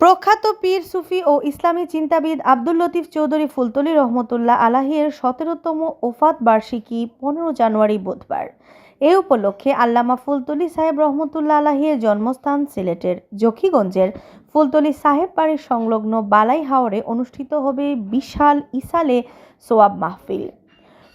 প্রখ্যাত পীর সুফি ও ইসলামী চিন্তাবিদ আব্দুল লতিফ চৌধুরী ফুলতলি রহমতুল্লাহ আলাহির সতেরোতম ওফাত বার্ষিকী পনেরো জানুয়ারি বুধবার। এ উপলক্ষে আল্লামা ফুলতলি সাহেব রহমতুল্লাহ আলাহির জন্মস্থান সিলেটের জকিগঞ্জের ফুলতলি সাহেব বাড়ির সংলগ্ন বালাই হাওরে অনুষ্ঠিত হবে বিশাল ইসালে সোয়াব মাহফিল।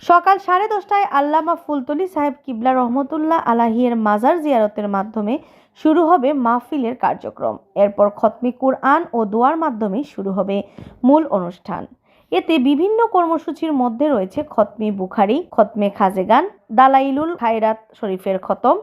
সকাল সাড়ে দশটায় আল্লামা ফুলতলি সাহেব কিবলা রহমতুল্লাহ আলাহিয়ের মাজার জিয়ারতের মাধ্যমে শুরু হবে মাহফিলের কার্যক্রম। এরপর খতমি কুরআন ও দোয়ার মাধ্যমে শুরু হবে মূল অনুষ্ঠান। এতে বিভিন্ন কর্মসূচির মধ্যে রয়েছে খতমি বুখারি, খতমে খাজেগান, দালাইলুল খায়রাত শরীফের খতম,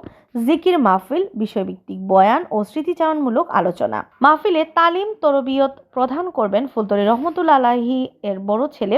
জিকির মাহফিল, বিষয়ভিত্তিক বয়ান ও স্মৃতিচারণমূলক আলোচনা। মাহফিলে তালিম তরবিয়ত প্রদান করবেন ফুলতলি রহমতুল্লা আলাহি এর বড় ছেলে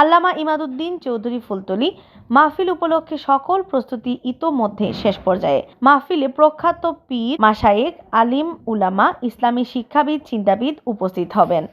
আল্লামা ইমাদুদ্দিন চৌধুরী ফুলতলি। মাহফিল উপলক্ষে সকল প্রস্তুতি ইতোমধ্যে শেষ পর্যায়ে। মাহফিলে প্রখ্যাত পীর মাসায়েক আলিম, উলামা, ইসলামী শিক্ষাবিদ, চিন্তাবিদ উপস্থিত হবেন।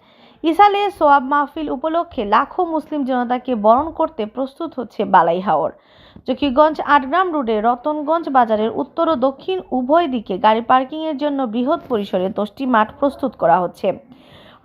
ইসালে সোয়াব মাহফিল উপলক্ষে লাখো মুসলিম জনতাকে বরণ করতে প্রস্তুত হচ্ছে বালাই হাওর। জকিগঞ্জ আটগ্রাম রোডে রতনগঞ্জ বাজারের উত্তর ও দক্ষিণ উভয় দিকে গাড়ি পার্কিংয়ের জন্য বৃহৎ পরিসরে দশটি মাঠ প্রস্তুত করা হচ্ছে।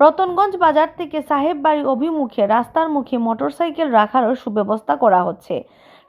রতনগঞ্জ বাজার থেকে সাহেব বাড়ি অভিমুখে রাস্তার মুখে মোটরসাইকেল রাখারও সুব্যবস্থা করা হচ্ছে।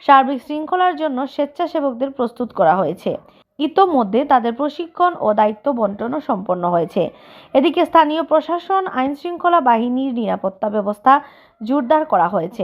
সার্বিক শৃঙ্খলার জন্য স্বেচ্ছাসেবকদের প্রস্তুত করা হয়েছে। ইতোমধ্যে তাদের প্রশিক্ষণ ও দায়িত্ব বন্টনও সম্পন্ন হয়েছে। এদিকে স্থানীয় প্রশাসন আইন শৃঙ্খলা বাহিনীর নিরাপত্তা ব্যবস্থা জোরদার করা হয়েছে।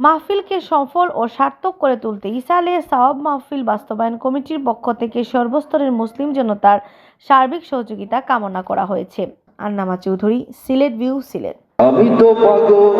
মাহফিলকে সফল ও সার্থক করে তুলতে ইসালে সাওয়াব মাহফিল বাস্তবায়ন কমিটির পক্ষ থেকে সর্বস্তরের মুসলিম জনতার সার্বিক সহযোগিতা কামনা করা হয়েছে। আন্নামা চৌধুরী, সিলেট ভিউ, সিলেট। আমি তো পাগল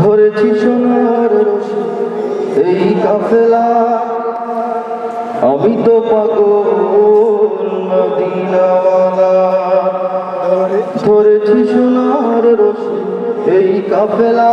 ধরেছি এই কাফেলা আমি তো পাগল সোনার রশি এই কাফেলা।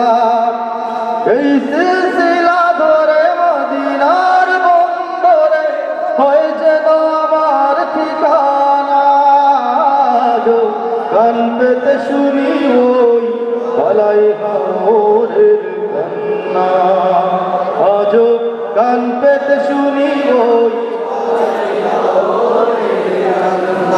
এই ধরে মদিনার হয় শুনি ওই পালাই হাওরের কান্না কান পেতে শুনি ওই।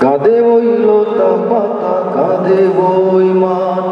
কাঁদে ওই লতা পাতা, কাঁদে ওই মাঠ।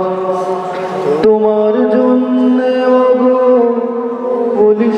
তোমার জন্যে ওগো বলি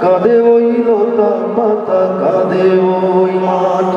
কাঁদে ওই লতা পাতা, কাঁদে ওই মাঠ।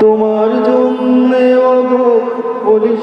তোমার জন্যে ওগো বলি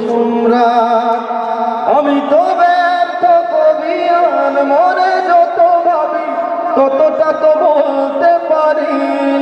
ততটা তো বলতে পারি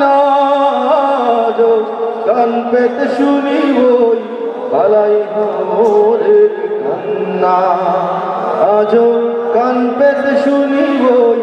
না। কান পেতে শুনি ওই পালাই হাওরের কান্না। আজও কান পেতে শুনি ওই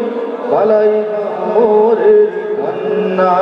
পালাই হাওরের কান্না।